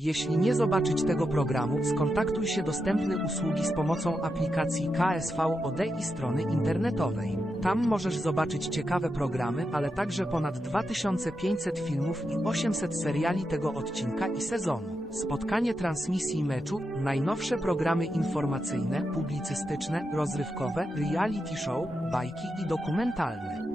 Jeśli nie zobaczyć tego programu, skontaktuj się dostępny usługi z pomocą aplikacji KSV OD i strony internetowej. Tam możesz zobaczyć ciekawe programy, ale także ponad 2500 filmów i 800 seriali tego odcinka i sezonu. Spotkanie transmisji meczu, najnowsze programy informacyjne, publicystyczne, rozrywkowe, reality show, bajki i dokumentalne.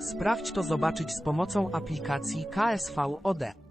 Sprawdź to zobaczyć z pomocą aplikacji KSV OD.